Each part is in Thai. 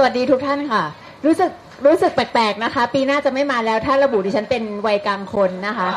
สวัสดีทุกท่านค่ะ รู้สึกรู้สึกแปลกๆนะคะ ปีหน้าจะไม่มาแล้วถ้าระบุดิฉันเป็นวัยกลางคนนะคะ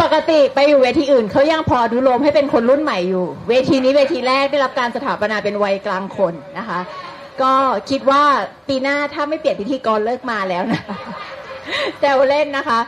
ปกติไปอยู่เวทีอื่นเขายังพอดูโลมให้เป็นคนรุ่นใหม่อยู่ เวทีนี้เวทีแรกได้รับการสถาปนาเป็นวัยกลางคนนะคะ ก็คิดว่าปีหน้าถ้าไม่เปลี่ยนพิธีกรเลิกมาแล้วนะแซวเล่นนะคะ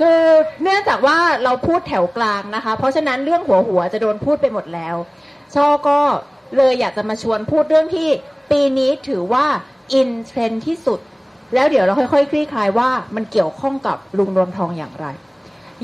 คือเนื่องจากว่าเราพูดแถวกลางนะคะ เพราะฉะนั้นเรื่องหัวหัวจะโดนพูดไปหมดแล้วช่อก็ เลยอยากจะมาชวนพูดเรื่องที่ปีนี้ถือว่าอินเทรนที่สุด แล้วเดี๋ยวเราค่อยๆ คลี่คลายว่ามันเกี่ยวข้องกับลุงรวมทองอย่างไร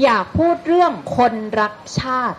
อยากพูดเรื่องคนรักชาติ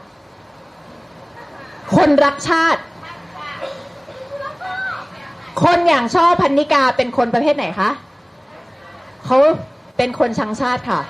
คนรักชาติ คนอย่างช่อพันนิกาเป็นคนประเภทไหนคะเขาเป็นคนชังชาติค่ะ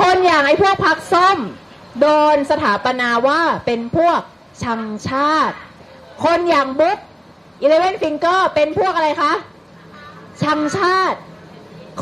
คนอย่างไอ้พวกพักส้ม โดนสถาปนาว่าเป็นพวก ชังชาติ คนอย่างบุ๊กอีเลเวนฟิงเกอร์เป็นพวกอะไรคะ ชังชาติ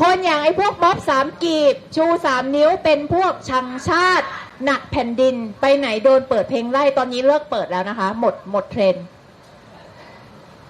คนอย่างไอ้พวกบ๊อบสามกีบ ชูสามนิ้วเป็นพวกชังชาติ หนักแผ่นดินไปไหนโดนเปิดเพลงไล่ตอนนี้เลิกเปิดแล้วนะคะ หมดหมดเทรน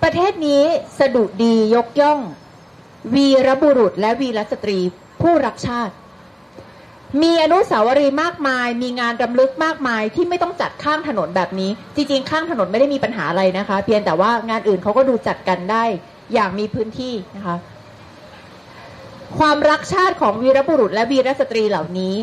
ประเทศนี้สะดุดดียกย่อง วีรบุรุษและวีรสตรีผู้รักชาติ มีอนุสาวรีย์มากมาย มีงานรำลึกมากมายที่ไม่ต้องจัดข้างถนนแบบนี้ จริงๆ ข้างถนนไม่ได้มีปัญหาอะไรนะคะ เพียงแต่ว่างานอื่นเขาก็ดูจัดกันได้ อย่างมีพื้นที่นะคะ ความรักชาติของวีรบุรุษและวีรสตรีเหล่านี้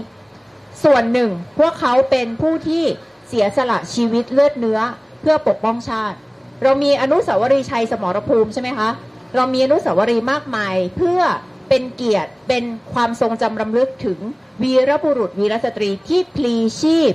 ส่วนหนึ่ง พวกเขาเป็นผู้ที่เสียสละชีวิตเลือดเนื้อ เพื่อปกป้องชาติ เรามีอนุสาวรีย์ชัยสมรภูมิใช่ไหมคะเรามีอนุสาวรีย์มากมายเพื่อเป็นเกียรติเป็นความทรงจำรำลึกถึง วีรบุรุษวีรสตรีที่พลีชีพ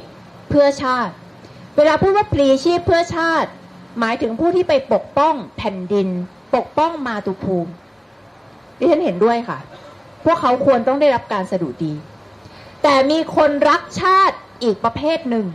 เพื่อชาติ เวลาพูดว่าพลีชีพเพื่อชาติ หมายถึงผู้ที่ไปปกป้องแผ่นดิน ปกป้องมาตุภูมิดิฉันเห็นด้วยค่ะ พวกเขาควรต้องได้รับการสะดุดี แต่มีคนรักชาติอีกประเภทหนึ่ง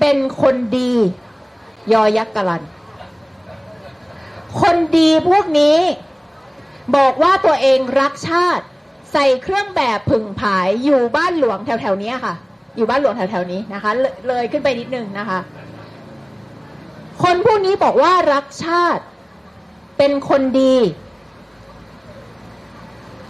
เป็นคนดียอยักษ์กลัน คนดีพวกนี้ บอกว่าตัวเองรักชาติ ใส่เครื่องแบบผึ่งผายอยู่บ้านหลวงแถวๆนี้ค่ะ อยู่บ้านหลวงแถวๆนี้นะคะเลยเลยขึ้นไปนิดนึงนะคะ คนพวกนี้บอกว่ารักชาติเป็นคนดี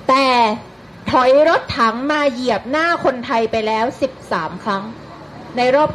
แต่ถอยรถถังมาเหยียบหน้าคนไทยไปแล้ว 13 ครั้ง ในรอบ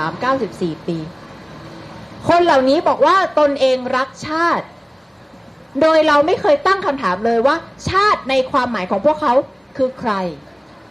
93 94 ปี คนเหล่านี้บอกว่าตนเองรักชาติ โดยเราไม่เคยตั้งคำถามเลยว่า ชาติในความหมายของพวกเขาคือใคร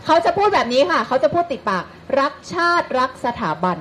เขาจะพูดแบบนี้ค่ะ เขาจะพูดติดปาก รักชาติรักสถาบัน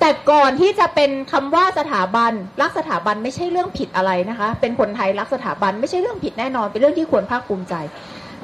แต่ก่อนที่จะเป็นคำว่าสถาบัน รักสถาบันไม่ใช่เรื่องผิดอะไรนะคะ เป็นคนไทยรักสถาบัน ไม่ใช่เรื่องผิดแน่นอน เป็นเรื่องที่ควรภาคภูมิใจ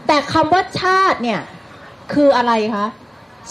แต่คำว่าชาติเนี่ยคืออะไรคะ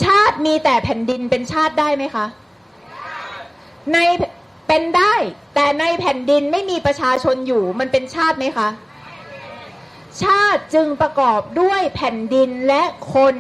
ชาติมีแต่แผ่นดินเป็นชาติได้ไหมคะ ใน เป็นได้ แต่ในแผ่นดินไม่มีประชาชนอยู่มันเป็นชาติไหมคะ ชาติจึงประกอบด้วยแผ่นดินและคน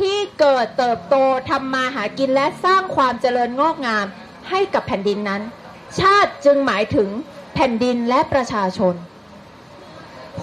ที่เกิดเติบโตทำมาหากินและสร้างความเจริญงอกงามให้กับแผ่นดินนั้น ชาติจึงหมายถึงแผ่นดินและประชาชน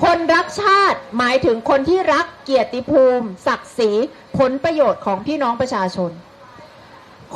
คนรักชาติหมายถึงคนที่รักเกียรติภูมิ ศักดิ์ศรีผลประโยชน์ของพี่น้องประชาชน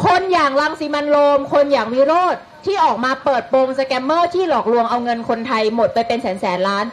คนอย่างรังสีมันโรมคนอย่างวิโรธที่ออกมาเปิดโปงสแกมเมอร์ที่หลอกลวงเอาเงินคนไทยหมดไปเป็นแสนแสนล้าน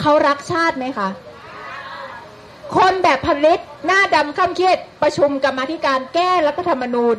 เขารักชาติไหมคะคนแบบผลิตหน้าดำข้ามเครียดประชุมกรรมธิการแก้รัฐธรรมนูญ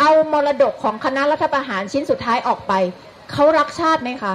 เอามรดกของคณะรัฐประหารชิ้นสุดท้ายออกไป เขารักชาติไหมคะ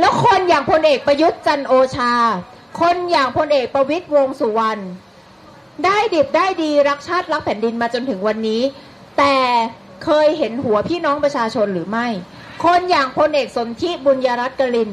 แล้วคนอย่างพลเอกประยุทธ์จันโอชา คนอย่างพลเอกประวิตยวงสุวรรณได้ดิบได้ดีรักชาติรักแผ่นดินมาจนถึงวันนี้ แต่ เคยเห็นหัวพี่น้องประชาชนหรือไม่ คนอย่างพลเอกสนธิบุญยรัตน์กลิน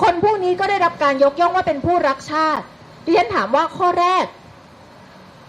คนพวกนี้ก็ได้รับการยกย่องว่าเป็นผู้รักชาติดิฉันถามว่าข้อแรก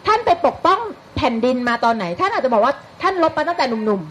ท่านไปปกป้องแผ่นดินมาตอนไหน ท่านอาจจะบอกว่าท่านลบมาตั้งแต่หนุ่ม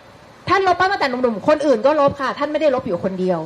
ๆ ท่านลบมาตั้งแต่หนุ่มๆ คนอื่นก็ลบค่ะ ท่านไม่ได้ลบอยู่คนเดียว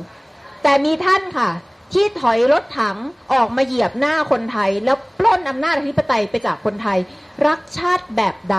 แต่มีท่านค่ะ ที่ถอยรถถังออกมาเหยียบหน้าคนไทย แล้วปล้นอำนาจอธิปไตยไปจากคนไทย รักชาติแบบใด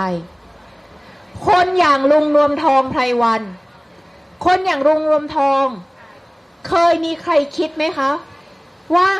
คนอย่างลุงนวมทองไพรวัน คนอย่างลุงนวมทอง เคยมีใครคิดไหมคะ ว่า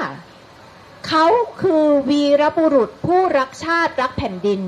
เขาคือวีรบุรุษผู้รักชาติรักแผ่นดิน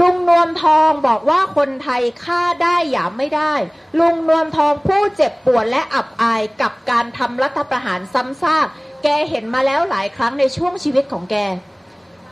ลุงนวมทองบอกว่าคนไทยฆ่าได้หยามไม่ได้ ลุงนวมทองผู้เจ็บปวดและอับอายกับการทำรัฐประหารซ้ำซาก แกเห็นมาแล้วหลายครั้งในช่วงชีวิตของแก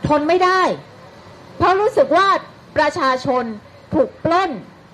ทนไม่ได้ เพราะรู้สึกว่า ประชาชนถูกปล้น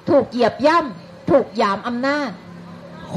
ถูกเหยียบย่ำถูกยามอำนาจ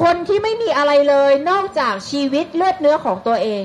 คนที่ไม่มีอะไรเลยนอกจากชีวิตเลือดเนื้อของตัวเอง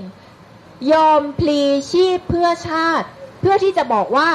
ยอมพลีชีพเพื่อชาติ เพื่อที่จะบอกว่า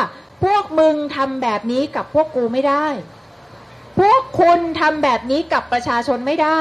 พวกมึงทำแบบนี้กับพวกกูไม่ได้ พวกคุณทำแบบนี้กับประชาชนไม่ได้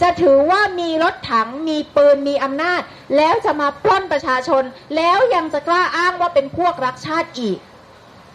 จะถือว่ามีรถถังมีปืนมีอำนาจ แล้วจะมาปล้นประชาชน แล้วยังจะกล้าอ้างว่าเป็นพวกรักชาติอีก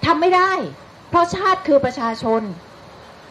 ทำไม่ได้ เพราะชาติคือประชาชน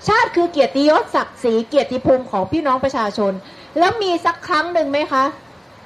ชาติคือเกียรติยศศักดิ์ศรีเกียรติภูมิของพี่น้องประชาชน แล้วมีสักครั้งหนึ่งไหมคะ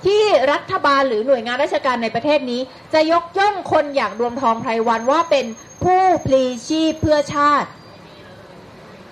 ที่รัฐบาลหรือหน่วยงานราชการในประเทศนี้ จะยกย่องคนอย่างดวงทองไพรวันว่าเป็นผู้พลีชีพเพื่อชาติ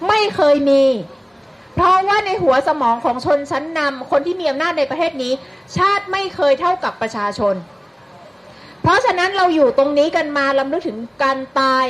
ไม่เคยมี เพราะว่าในหัวสมองของชนชั้นนำคนที่มีอำนาจในประเทศนี้ ชาติไม่เคยเท่ากับประชาชน เพราะฉะนั้นเราอยู่ตรงนี้กันมาลำลึกถึงการตาย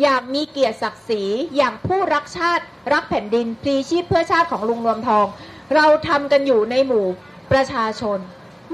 อย่างมีเกียรติศักดิ์ศรีอย่างผู้รักชาติรักแผ่นดินพลีชีพเพื่อชาติของลุงรวมทอง เราทำกันอยู่ในหมู่ประชาชน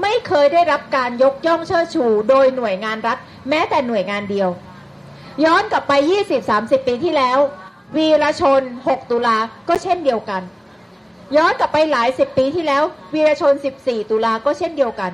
ไม่เคยได้รับการยกย่องเชิดชู โดยหน่วยงานรัฐแม้แต่หน่วยงานเดียว ย้อนกลับไป 20-30 ปีที่แล้ว วีรชน 6 ตุลาก็เช่นเดียวกัน ย้อนกลับไปหลายสิบปีที่แล้ว วีรชน 14 ตุลาก็เช่นเดียวกัน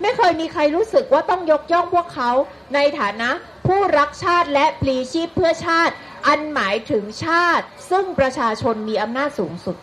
ไม่เคยมีใครรู้สึกว่าต้องยกย่องพวกเขาในฐานะ ผู้รักชาติและปลีชีพเพื่อชาติ อันหมายถึงชาติ ซึ่งประชาชนมีอำนาจสูงสุด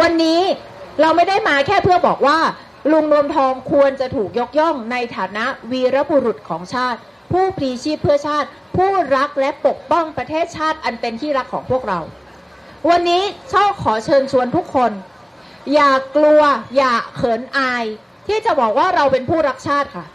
วันนี้เราไม่ได้มาแค่เพื่อบอกว่า ลุงนวมทองควรจะถูกยกย่องในฐานะวีรบุรุษของชาติ ผู้ปลีชีพเพื่อชาติ ผู้รักและปกป้องประเทศชาติอันเป็นที่รักของพวกเรา วันนี้ช่อขอเชิญชวนทุกคน อย่ากลัว อย่าเขินอาย ที่จะบอกว่าเราเป็นผู้รักชาติค่ะ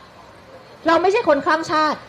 เราไม่ใช่คนข้างชาติ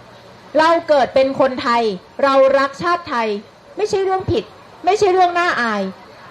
เราเกิดเป็นคนไทย เรารักชาติไทย ไม่ใช่เรื่องผิด ไม่ใช่เรื่องน่าอาย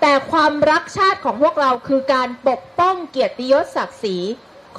แต่ความรักชาติของพวกเราคือการปกป้องเกียรติยศศักดิ์ศรี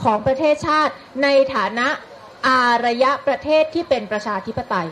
ของประเทศชาติ ในฐานะอารยะประเทศที่เป็นประชาธิปไตย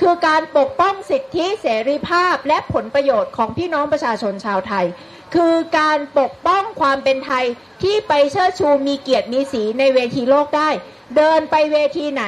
คือการปกป้องสิทธิเสรีภาพและผลประโยชน์ของพี่น้องประชาชนชาวไทย คือการปกป้องความเป็นไทยที่ไปเชิดชูมีเกียรติมีสีในเวทีโลกได้ เดินไปเวทีไหน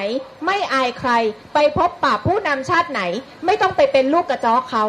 ไม่อายใคร ไปพบปะผู้นำชาติไหน ไม่ต้องไปเป็นลูกกระจอกเขา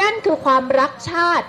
นั่นคือความรักชาติ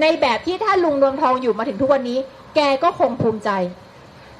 ในแบบที่ถ้าลุงดวงทองอยู่มาถึงทุกวันนี้ แกก็คงภูมิใจ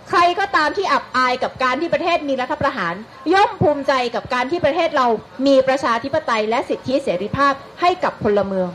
ใครก็ตามที่อับอายกับการที่ประเทศมีรัฐประหาร ย่อมภูมิใจกับการที่ประเทศเรามีประชาธิปไตยและสิทธิเสรีภาพให้กับพลเมือง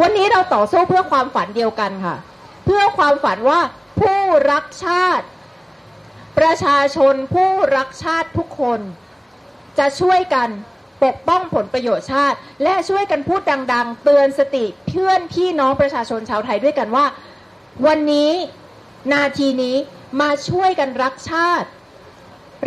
วันนี้เราต่อสู้เพื่อความฝันเดียวกันค่ะ เพื่อความฝันว่าผู้รักชาติ ประชาชนผู้รักชาติทุกคน จะช่วยกันปกป้องผลประโยชน์ชาติ และช่วยกันพูดดัง ๆ เตือนสติเพื่อนพี่น้องประชาชนชาวไทยด้วยกันว่า วันนี้นาทีนี้มาช่วยกันรักชาติ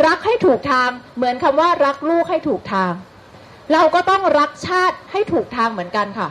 รักให้ถูกทางเหมือนคำว่ารักลูกให้ถูกทาง เราก็ต้องรักชาติให้ถูกทางเหมือนกันค่ะ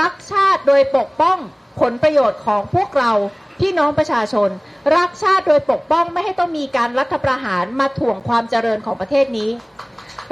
รักชาติโดยปกป้องผลประโยชน์ของพวกเรา พี่น้องประชาชน รักชาติโดยปกป้องไม่ให้ต้องมีการรัฐประหารมาถ่วงความเจริญของประเทศนี้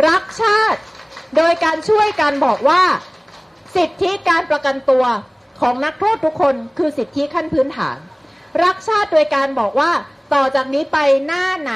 รักชาติโดยการช่วยกันบอกว่า สิทธิการประกันตัวของนักโทษทุกคนคือสิทธิขั้นพื้นฐาน รักชาติโดยการบอกว่าต่อจากนี้ไปหน้าไหน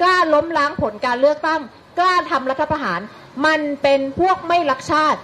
กล้าล้มล้างผลการเลือกตั้ง กล้าทำรัฐประหาร มันเป็นพวกไม่รักชาติ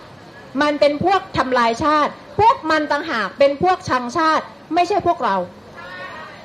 มันเป็นพวกทำลายชาติ พวกมันต่างหากเป็นพวกชังชาติ ไม่ใช่พวกเรา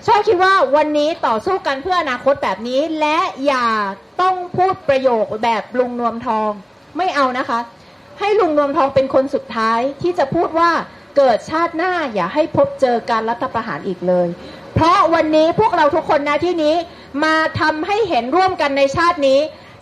ชอบคิดว่าวันนี้ต่อสู้กันเพื่ออนาคตแบบนี้ และอย่าต้องพูดประโยคแบบลุงนวมทองไม่เอานะคะ ให้ลุงนวมทองเป็นคนสุดท้ายที่จะพูดว่าเกิดชาติหน้าอย่าให้พบเจอการรัฐประหารอีกเลย เพราะวันนี้พวกเราทุกคนนะที่นี้มาทำให้เห็นร่วมกันในชาตินี้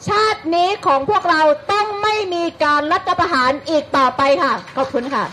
ชาตินี้ของพวกเราต้องไม่มีการรัฐประหารอีกต่อไปค่ะ ขอบคุณค่ะ